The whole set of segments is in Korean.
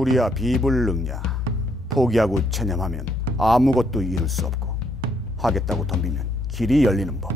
불이야 비불능냐? 포기하고 체념하면 아무것도 이룰 수 없고 하겠다고 덤비면 길이 열리는 법.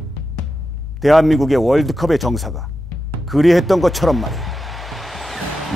대한민국의 월드컵의 정사가 그리했던 것처럼 말이야.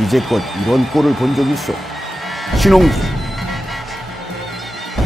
이제껏 이런 꼴을 본 적 있어. 신홍기.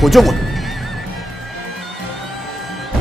고정훈.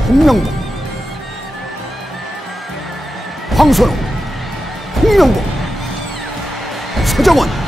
홍명보. 황선우 홍명보. 서정원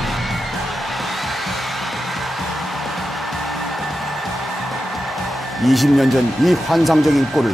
20년 전 이 환상적인 골을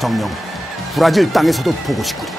정녕 브라질 땅에서도 보고 싶구려.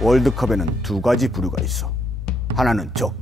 월드컵에는 두 가지 부류가 있어. 하나는 적,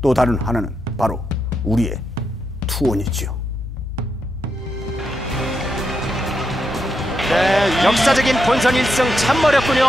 또 다른 하나는 바로 우리의 투혼이지요. 네, 역사적인 본선 1승 참 어렵군요.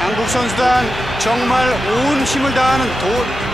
한국 선수단 정말 온 힘을 다하는 도,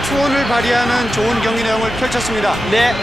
투혼을 발휘하는 좋은 경기 내용을 펼쳤습니다. 네,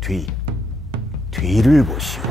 뒤, 뒤를 보시오.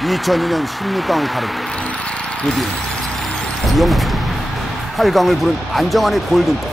2002년 16강을 가르고 그 뒤에 구영표, 8강을 부른 안정환의 골든골,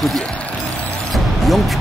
그 뒤에 이영표,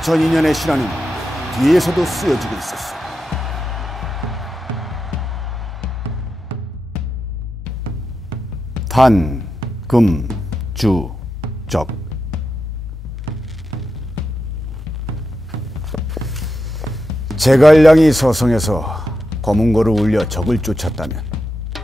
2002년의 신화는 뒤에서도 쓰여지고 있었어. 단, 금, 주, 적. 제갈량이 서성에서 검은고를 울려 적을 쫓았다면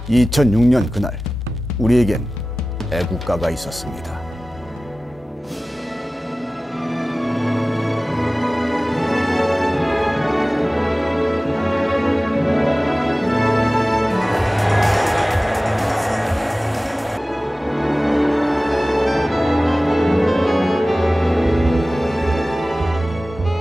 2006년 그날 우리에겐 애국가가 있었습니다.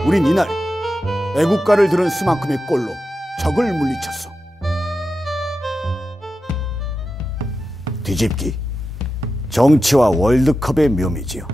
우린 이날 애국가를 들은 수만큼의 골로 적을 물리쳤어. 뒤집기. 정치와 월드컵의 묘미지요.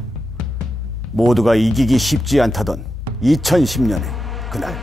모두가 이기기 쉽지 않다던 2010년의 그날.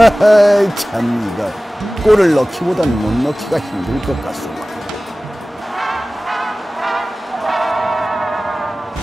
참 이거 골을 넣기보다는 못 넣기가 힘들 것 같소만.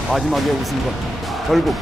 마지막에 웃은 건 결국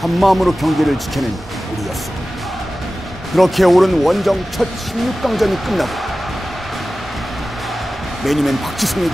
한 마음으로 경기를 지켜낸 우리였어. 그렇게 오른 원정 첫 16강전이 끝나고 매니맨 박지성에게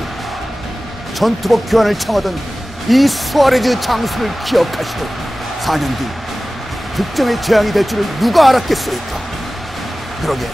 전투복 교환을 청하던 이 수아레즈 장수를 기억하시고 4년 뒤 득점의 재앙이 될 줄을 누가 알았겠소이까? 그러게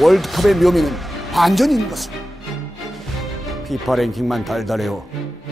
월드컵의 묘미는 반전인 것을. 피파 랭킹만 달달해오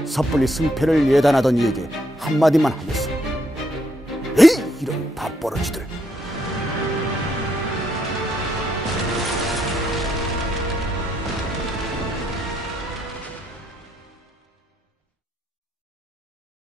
섣불리 승패를 예단하던 이에게 한마디만 하겠어. 에이 이런 밥버러지들.